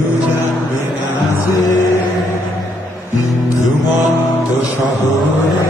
জানবে না যে ঘুমন্ত শহরে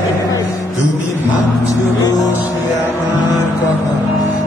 তুমি ভাবছ বসে আমার কথা।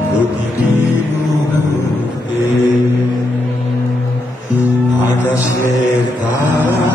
প্রতিটি মুহূর্তে আকাশের তারা,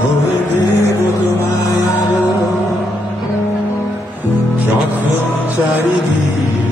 হয়ে দেব তোমায় যখন চারিদিক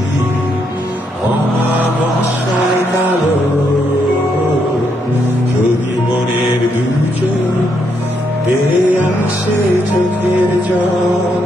পেয়ে আসে চোখের জল।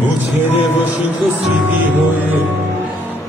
মুছে দেব শুধু স্মৃতি হয়ে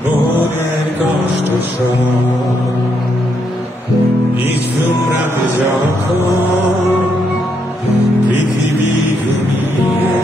মনের কষ্ট সব। রাতে যখন পৃথিবী ঘুমিয়ে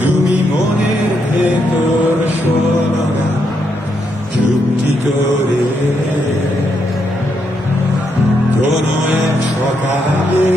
তুমি মনের ভেতর শোনো না চুক্তি করে। কোনো সকালে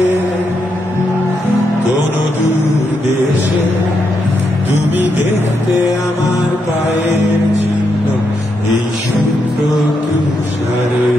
কোন দূর দেশে তুমি দেখতে আমার পায়ের চিহ্ন এই সূত্র তুষারে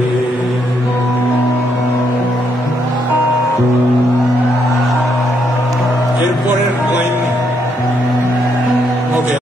এরপরের লাইন